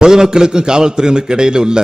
பொதுமக்களுக்கும் காவல்துறையினருக்கு இடையில் உள்ள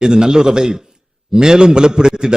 இந்த நல்லுறவை மேலும் வலுப்படுத்திட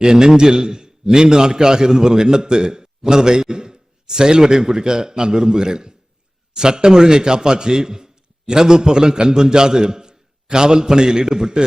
என் நெஞ்சில் நீண்ட நாட்களாக இருந்து வரும் எண்ணத்து உணர்வை செயல்வடையும் கொடுக்க நான் விரும்புகிறேன். சட்டம் ஒழுங்கை காப்பாற்றி இரவு பகலும் கண்பொஞ்சாது காவல் பணியில் ஈடுபட்டு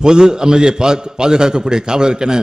பொது அமைதியை பா- பாதுகாக்கக்கூடிய காவலருக்கென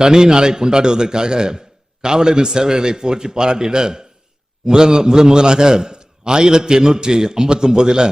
தனி நாளை கொண்டாடுவதற்காக காவலரின் சேவைகளை போற்றி பாராட்டிட முதன் முதன் முதலாக ஆயிரத்தி எண்ணூற்றி ஐம்பத்தி ஒன்பதுல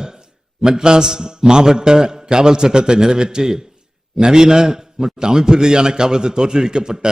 மெட்ராஸ் மாவட்ட காவல் சட்டத்தை நிறைவேற்றி நவீன மற்றும் அமைப்பு ரீதியான காவலத்தை தோற்றுவிக்கப்பட்ட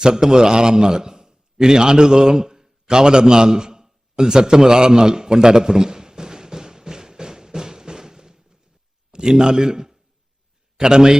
செப்டம்பர் ஆறாம் நாள். இனி ஆண்டுதோறும் காவலர் நாள் அது செப்டம்பர் ஆறாம் நாள் கொண்டாடப்படும். இந்நாளில் கடமை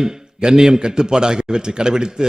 கண்ணியம் கட்டுப்பாடு ஆகியவற்றை கடைபிடித்து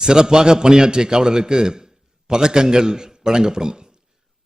சிறப்பாக பணியாற்றிய காவலருக்கு பதக்கங்கள் வழங்கப்படும்.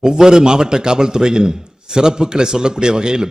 ஒவ்வொரு மாவட்ட காவல்துறையின் சிறப்புகளை சொல்லக்கூடிய வகையில்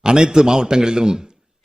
அனைத்து மாவட்டங்களிலும்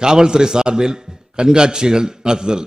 காவல்துறை சார்பில் கண்காட்சிகள் நடத்துதல்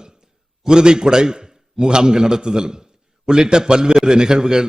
குருதிக்குடை முகாம்கள் நடத்துதல் உள்ளிட்ட பல்வேறு நிகழ்வுகள்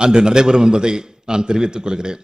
அன்று நடைபெறும் என்பதை நான் தெரிவித்துக் கொள்கிறேன்.